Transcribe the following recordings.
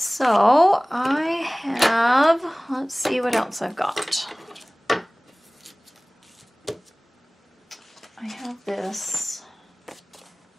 So I have, let's see what else I've got. I have this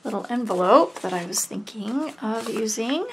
little envelope that I was thinking of using.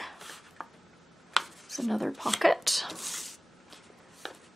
It's another pocket.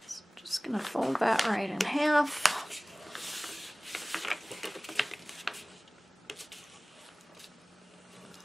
So just gonna fold that right in half.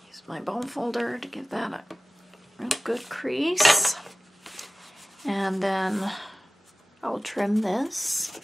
Use my bone folder to give that a real good crease. And then I'll trim this.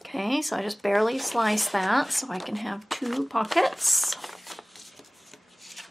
Okay, so I just barely slice that so I can have two pockets.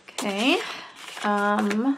Okay, um,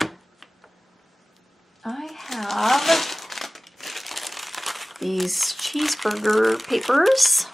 I have these cheeseburger papers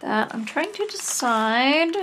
that I'm trying to decide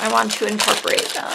I want to incorporate them.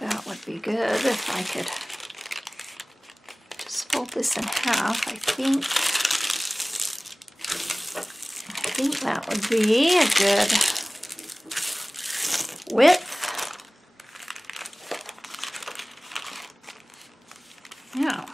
That would be good if I could just fold this in half. I think I think that would be a good width. Yeah.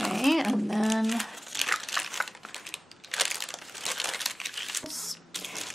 Okay, and then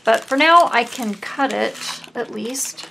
but for now I can cut it at least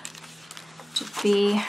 to be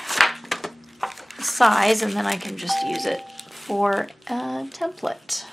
the size and then I can just use it for a template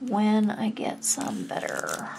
when I get some better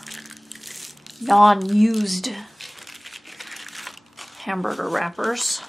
non-used hamburger wrappers.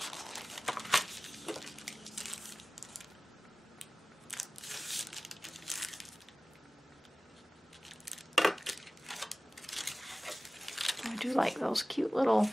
Do like those cute little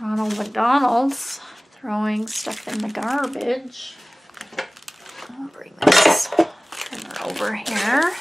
Ronald McDonald's throwing stuff in the garbage. I'll bring this trimmer over here.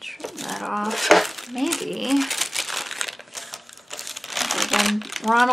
Trim that off. Maybe. Then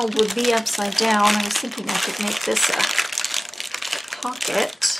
Would be upside down. I was thinking I could make this a pocket.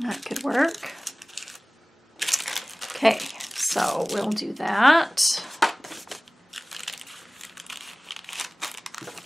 That could work. Okay, so we'll do that.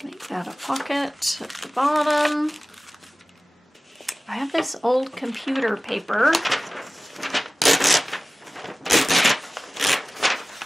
Make that a pocket at the bottom. I have this old computer paper.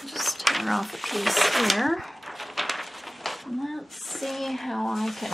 Just tear off a piece here. Let's see how I can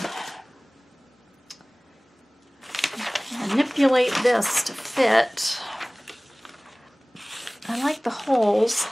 manipulate this to fit. I like the holes.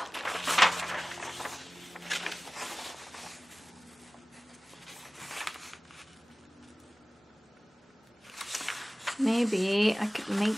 Maybe I could make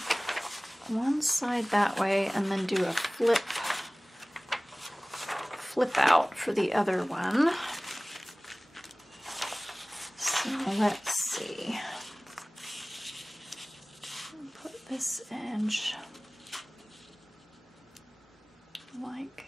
one side that way and then do a flip flip out for the other one. So let's see. Put this edge like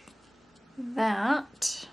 that.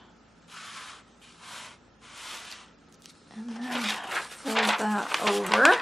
And then fold that over.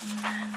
And then,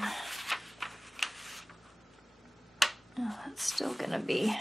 oh, that's still gonna be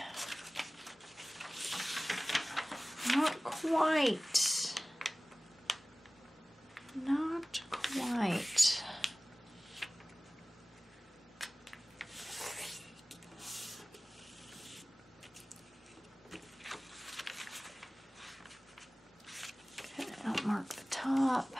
not quite. Not quite. Okay, I'll mark the top.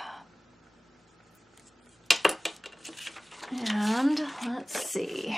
And let's see.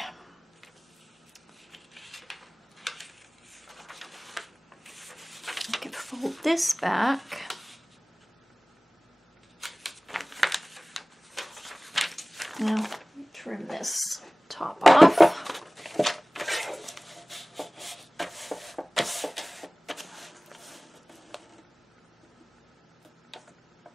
I can fold this back. Now, trim this top off.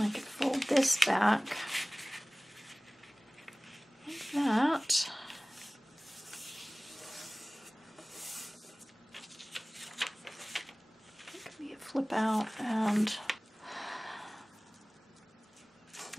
I could fold this back like that. It could be a flip out and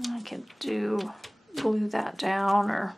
I could do glue that down or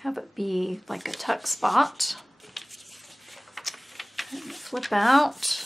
have it be like a tuck spot. And flip out.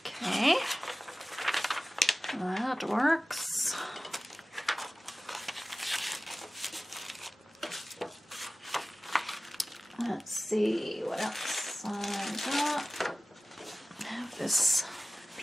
Okay, that works. Let's see what else I got. I have this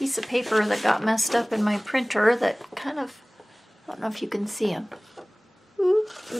piece of paper that got messed up in my printer that kind of, I don't know if you can see them.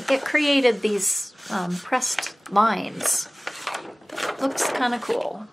It created these um, pressed lines. It looks kind of cool.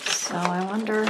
So I wonder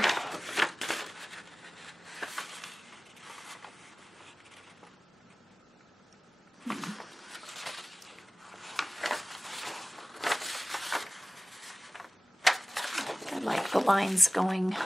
I like the lines going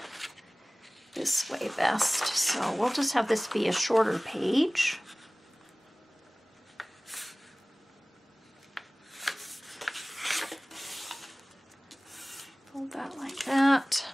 this way best. So we'll just have this be a shorter page. Fold that like that.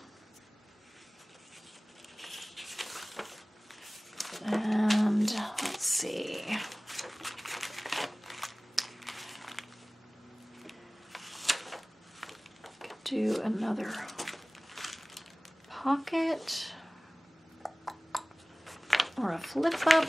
And let's see. Do another pocket flip up.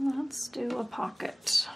Let's do a pocket.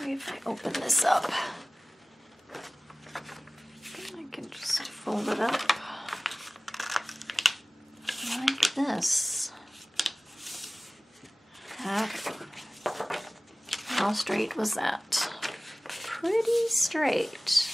Maybe if I open this up, I can just fold it up like this. Okay. How straight was that? Pretty straight.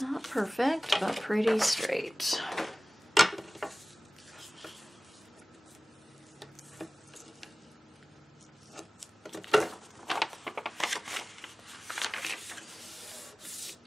Not perfect, but pretty straight.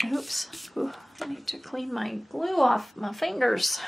Oops. Ooh, I need to clean my glue off my fingers.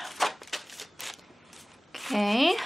Okay.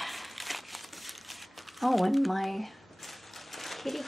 Oh, and my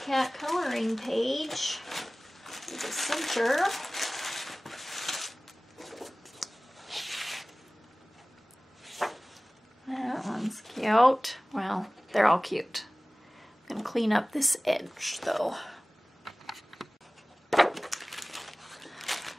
cat coloring page the center. That one's cute. Well, they're all cute. I'm gonna clean up this edge though.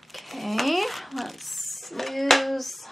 Okay, let's use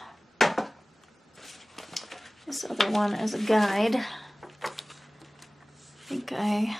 this other one as a guide. I think I,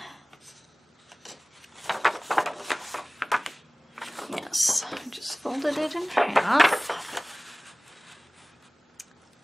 yes, I just folded in half.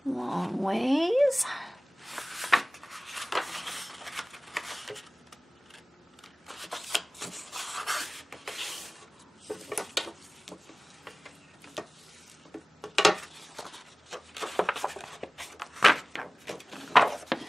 Long ways.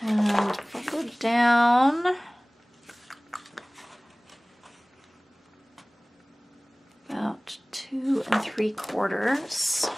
and fold it down. About two and three quarters.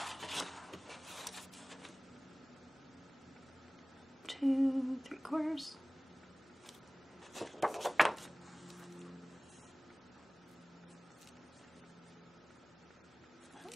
Two, three quarters.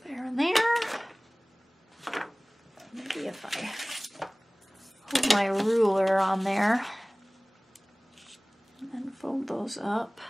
There and there. Maybe if I my ruler on there and then fold those up.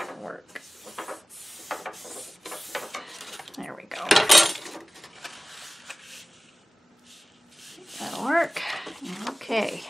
That'll work. There we go. That'll work. Okay,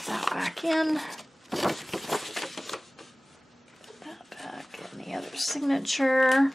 fold that back in. Put that back in the other signature.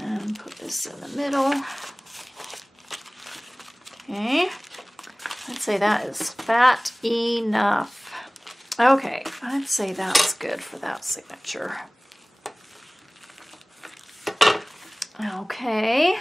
And put this in the middle. Okay, I'd say that is fat enough. Okay, I'd say that's good for that signature. Okay.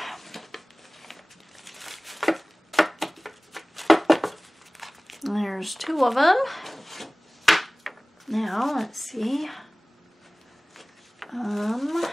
There's two of them. Now, let's see. Um,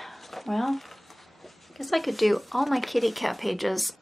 well, I guess I could do all my kitty cat pages.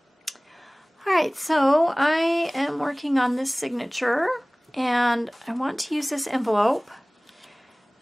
All right, so I am working on this signature and I want to use this envelope.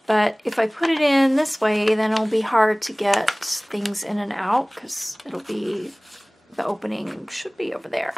But if I put it in this way, then it'll be hard to get things in and out because it'll be, the opening should be over there.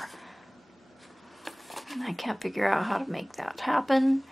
And I can't figure out how to make that happen.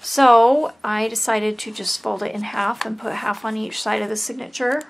So I decided to just fold it in half and put half on each side of the signature.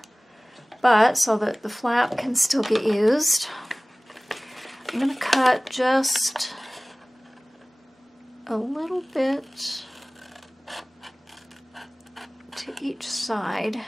But so that the flap can still get used, I'm going to cut just a little bit to each side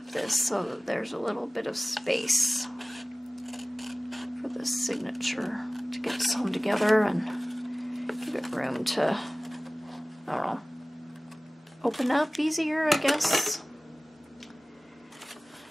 of this so that there's a little bit of space for the signature get some together and give it room to, I don't know, open up easier, I guess.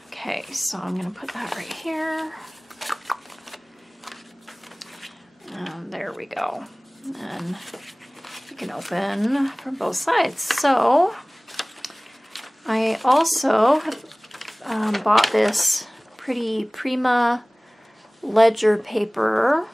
Okay, so I'm going to put that right here. And there we go. And you can open from both sides. So I also um, bought this pretty Prima ledger paper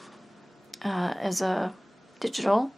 uh, as a digital.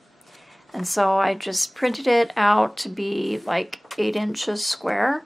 And so I just printed it out to be like eight inches square.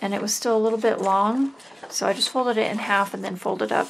And it was still a little bit long. So I just folded it in half and then folded up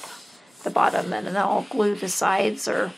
the bottom and then I'll glue the sides or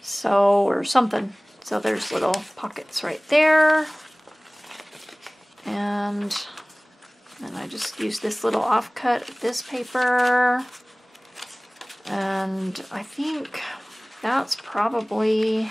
so or something. So there's little pockets right there. And then I just use this little offcut of this paper. And I think that's probably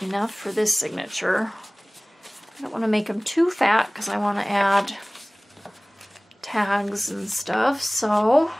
enough for this signature. I don't want to make them too fat because I want to add tags and stuff. So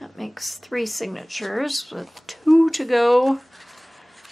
that makes three signatures with two to go.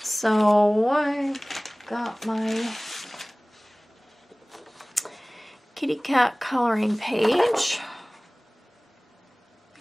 So I got my kitty cat coloring page.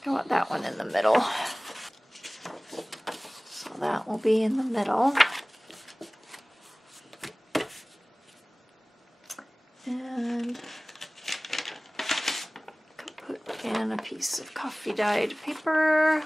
I want that one in the middle. So that will be in the middle. And put in a piece of coffee dyed paper.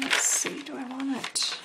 Let's see, do I want it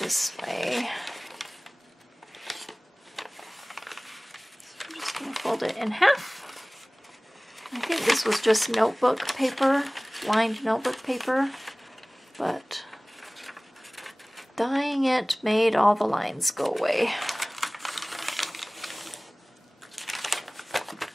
this way? Fold it in half. I think this was just notebook paper, lined notebook paper, but dyeing it made all the lines go away.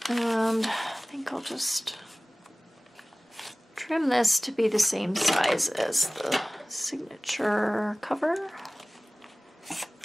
And I think I'll just trim this to be the same size as the signature cover.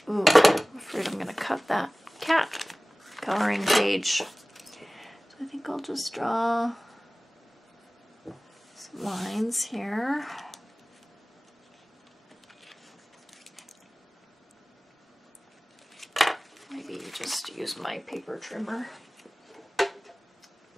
Ooh, I'm afraid I'm going to cut that cat coloring page. So I think I'll just draw some lines here. Maybe just use my paper trimmer.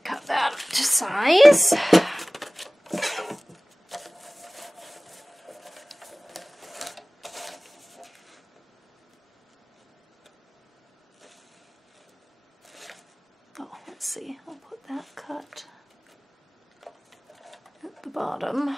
Cut that to size. bottom.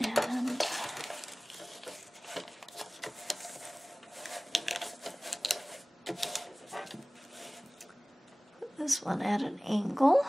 And one at an angle.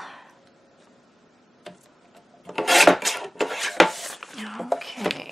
Okay.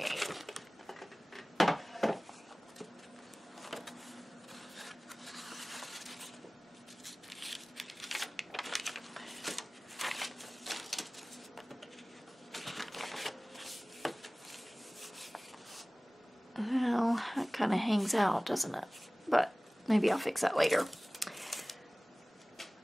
Well, that kind of hangs out, doesn't it? But maybe I'll fix that later.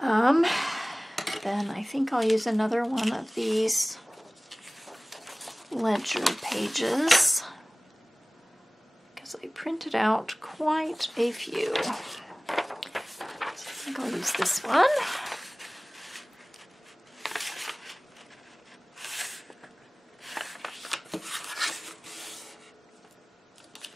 Um, then I think I'll use another one of these ledger pages because I printed out quite a few. So I think I'll use this one.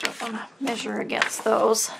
Don't want to measure against those.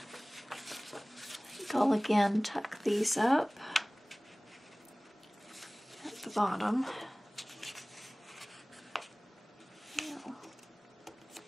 I'll again tuck these up at the bottom.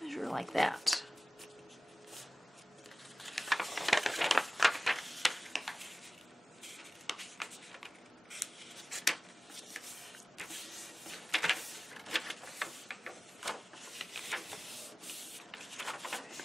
Measure like that.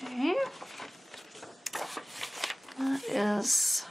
Okay. That is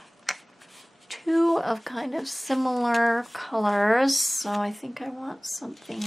two of kind of similar colors, so I think I want something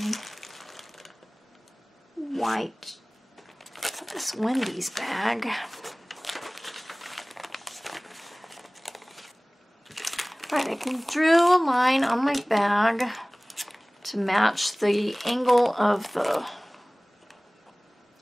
white. This Wendy's bag. Right, I can drew a line on my bag to match the angle of the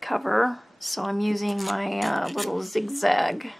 cover. So I'm using my uh, little zigzag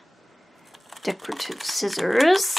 decorative scissors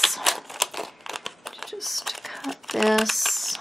to just cut this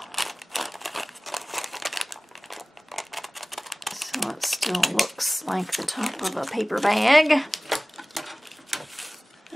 so it still looks like the top of a paper bag.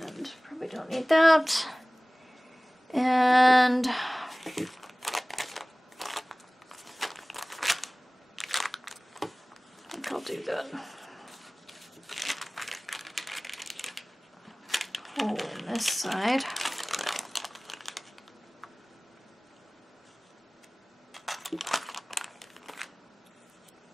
And probably don't need that. And I think I'll do that. hole in this side.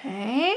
Okay.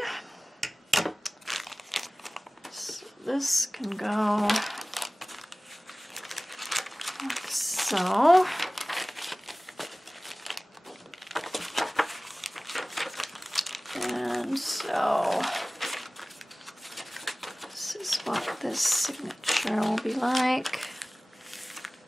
So this can go like so. And so this is what this signature will be like.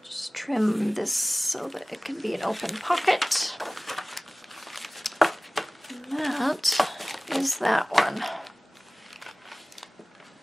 Just trim this so that it can be an open pocket. And that is that one.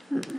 Hmm.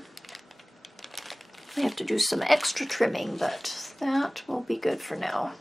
I have to do some extra trimming, but that will be good for now.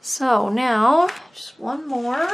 So now, just one more.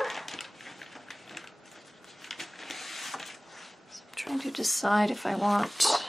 trying to decide if I want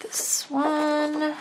this one.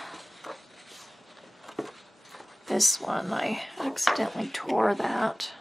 This one, I accidentally tore that.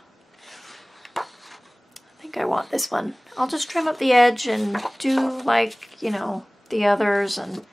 I think I want this one. I'll just trim up the edge and do like, you know, the others and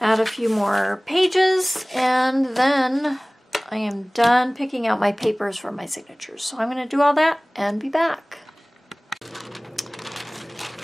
add a few more pages and then I am done picking out my papers for my signatures. So I'm going to do all that and be back.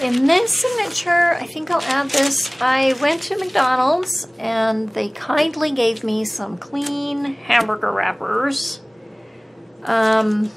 In this signature, I think I'll add this. I went to McDonald's and they kindly gave me some clean hamburger wrappers. Um,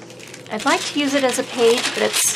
I'd like to use it as a page, but it's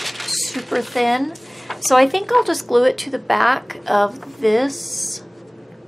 super thin. So I think I'll just glue it to the back of this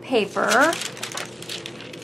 paper.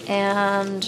And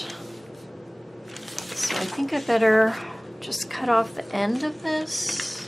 so I think I better just cut off the end of this.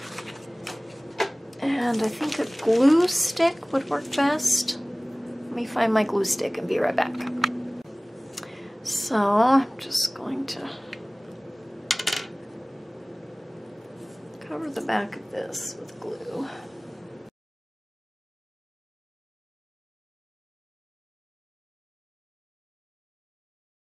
And I think a glue stick would work best. Let me find my glue stick and be right back. So I'm just going to cover the back of this with glue.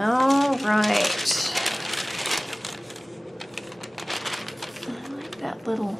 All right. I like that little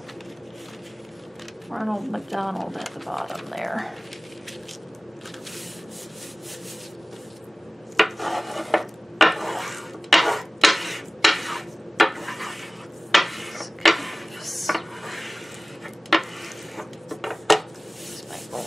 Ronald McDonald at the bottom there.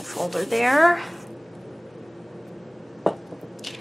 Folder there.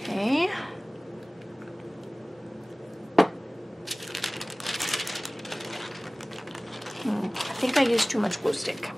Okay. Hmm, Used too much glue stick.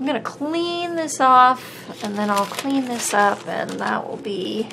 I'm gonna clean this off and then I'll clean this up and that will be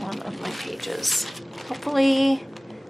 one of my pages. Hopefully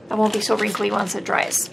that won't be so wrinkly once it dries.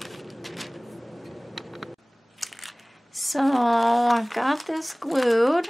So I've got this glued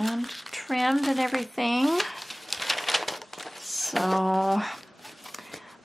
and trimmed and everything. So I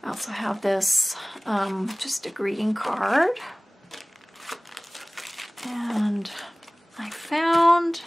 also have this um, just a greeting card. And I found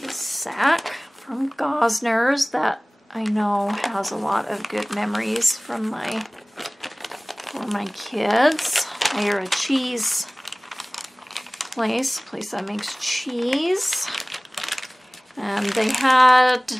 this sack from Gossner's that I know has a lot of good memories from my for my kids. They are a cheese place, place that makes cheese. And they had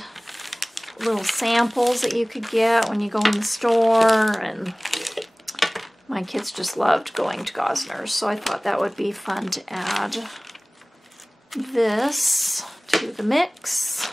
little samples that you could get when you go in the store and my kids just loved going to Gossner's, so I thought that would be fun to add this to the mix.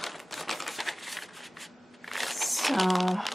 So I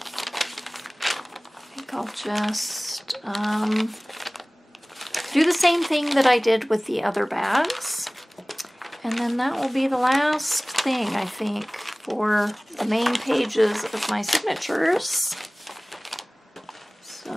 think I'll just um, do the same thing that I did with the other bags. And then that will be the last thing, I think, for the main pages of my signatures.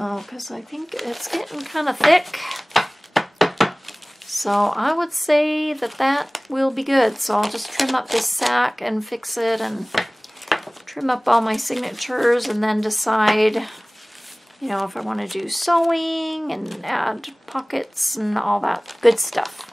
Oh, because I think it's getting kind of thick. So I would say that that will be good. So I'll just trim up this sack and fix it and trim up all my signatures and then decide you know, if I want to do sewing and add pockets and all that good stuff.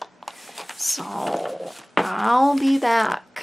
So I'll be back.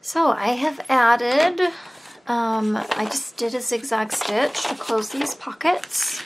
So I have added, um, I just did a zigzag stitch to close these pockets.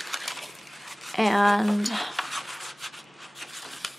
And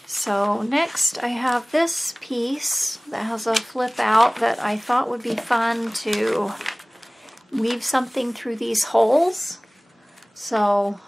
so next I have this piece that has a flip out that I thought would be fun to weave something through these holes. So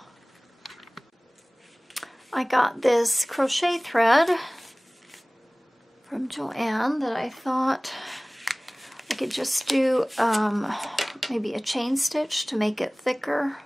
I got this crochet thread from Joann that I thought could just do um, maybe a chain stitch to make it thicker.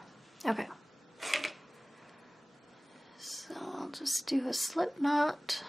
Okay. So I'll just do a slip knot.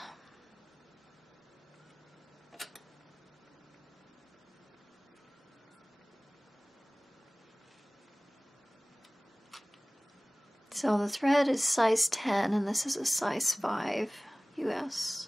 So the thread is size 10 and this is a size 5 US.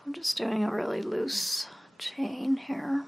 So I'm just doing a really loose chain here.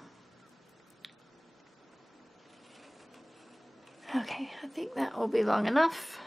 Okay, I think that will be long enough.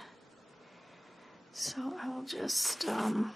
So I will just um,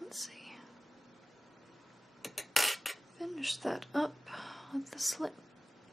let's see, finish that up with the slip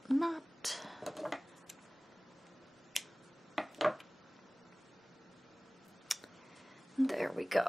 knot. We go.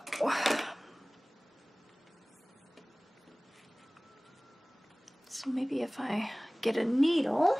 So maybe if I get a needle,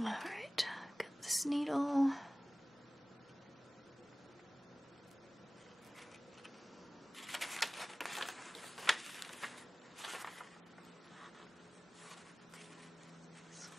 all right, got this needle.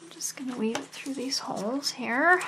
I'm just to weave it through these holes here.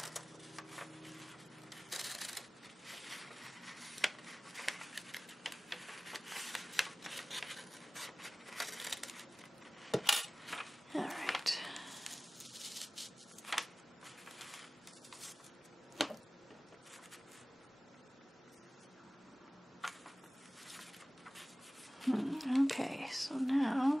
Okay, so now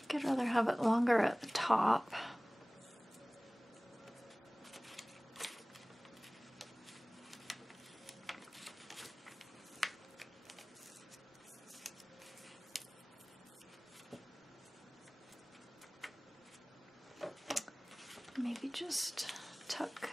I could rather have it longer at the top. Maybe just tuck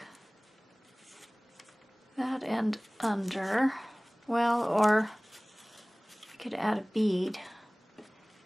that end under, well, or could add a bead.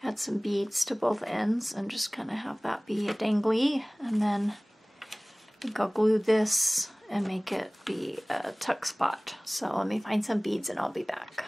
Add some beads to both ends and just kind of have that be a dangly. And then I think I'll glue this and make it be a tuck spot. So let me find some beads and I'll be back.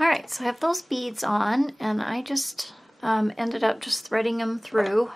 All right, so I have those beads on and I just um, ended up just threading them through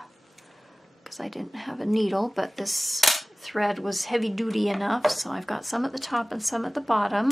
because I didn't have a needle, but this thread was heavy duty enough. So I've got some at the top and some at the bottom.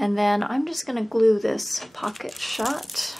And then I'm just going to glue this pocket shut.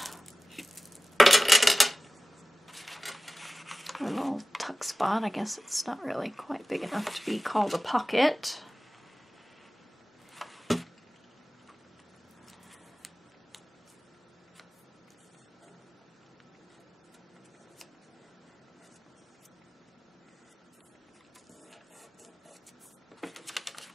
A little tuck spot. I guess it's not really quite big enough to be called a pocket.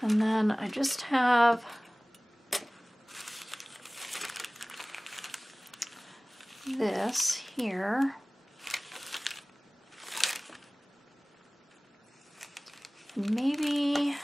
And then I just have this here. Maybe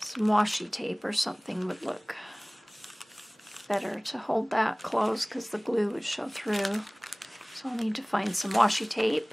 some washi tape or something would look better to hold that closed because the glue would show through. So I'll need to find some washi tape.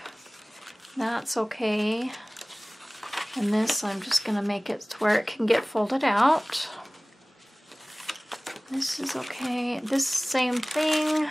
That's okay. And this, I'm just going to make it to where it can get folded out. This is okay. This same thing.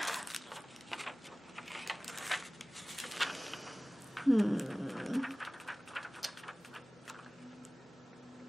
Hmm.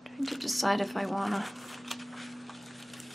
Trying to decide if I want to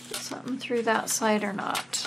put something through that side or not.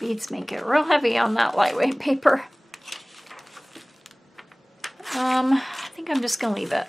Beads make it real heavy on that lightweight paper. Um, I think I'm just going to leave it.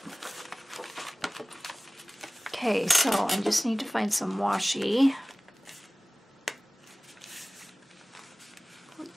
Okay, so I just need to find some washi.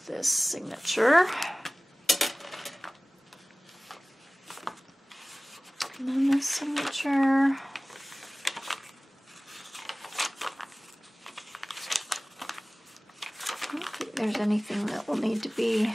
This signature. And then this signature. There's anything that will need to be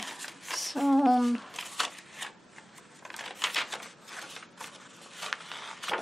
sewn.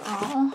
So,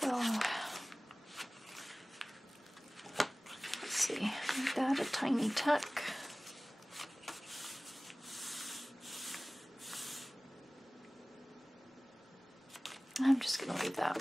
so let's see, that a tiny tuck. I'm just going to leave that.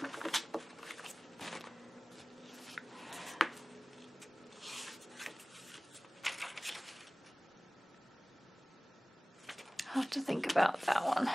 I'll have to think about that one.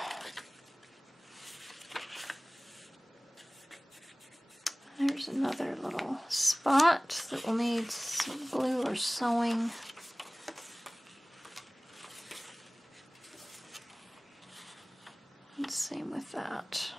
There's another little spot that will need some glue or sewing. And same with that.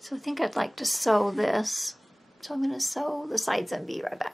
So I think I'd like to sew this. So I'm going to sew the sides and be right back.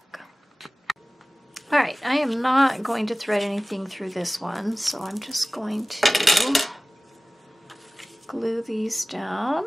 All right, I am not going to thread anything through this one, so I'm just going to glue these down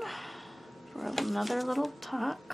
for another little tuck.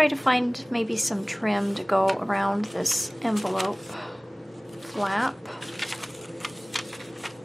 Try to find maybe some trim to go around this envelope flap.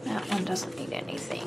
That one doesn't need anything.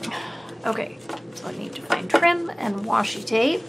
Okay, so I need to find trim and washi tape.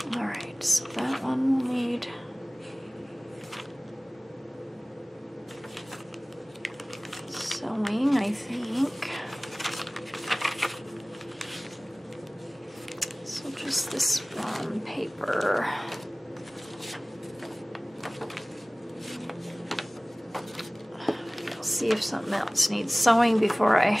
see if something else needs sewing before I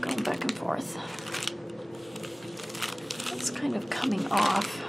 go back and forth. It's kind of coming off.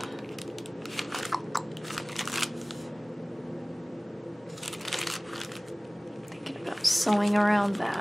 Thinking about sewing around that.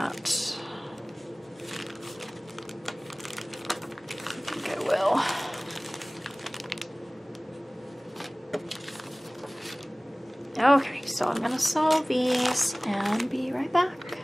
So I'm gonna sew these and be right back.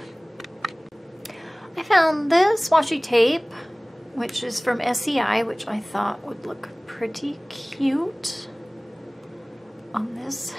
I found this washi tape, which is from SEI, which I thought would look pretty cute on this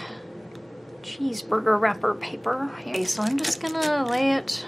cheeseburger wrapper paper. Okay, so I'm just gonna lay it,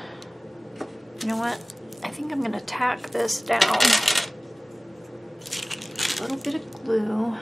you know what? I think I'm gonna tack this down. A little bit of glue.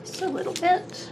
Just a little bit.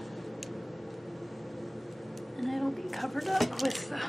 And it'll be covered up with the,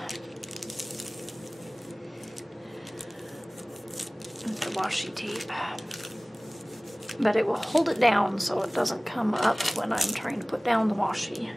with the washi tape. But it will hold it down so it doesn't come up when I'm trying to put down the washi.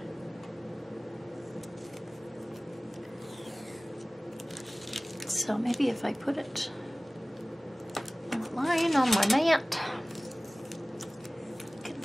So maybe if I put it line on my mat, I can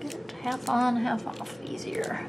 get it half on, half off easier.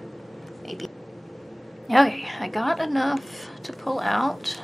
Okay, I got enough to pull out.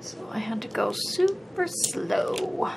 So I had to go super slow.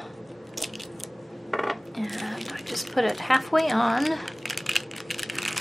And I just put it halfway on.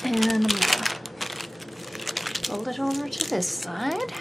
And I'm gonna fold it over to this side.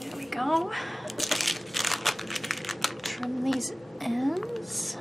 There we go. Trim these ends.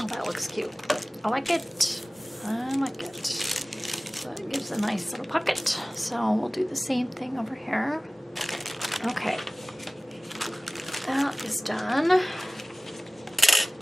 Oh, that looks cute. I like it. I like it. So it gives a nice little pocket. So we'll do the same thing over here. Okay. That is done.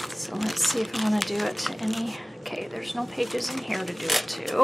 So let's see if I want to do it to any... There's no pages in here to do it to.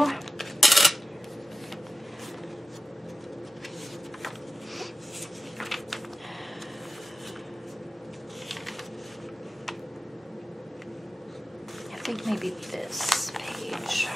I think maybe this page.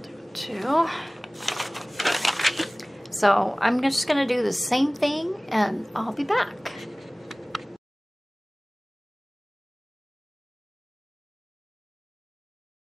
Do it too. So I'm just gonna do the same thing and I'll be back.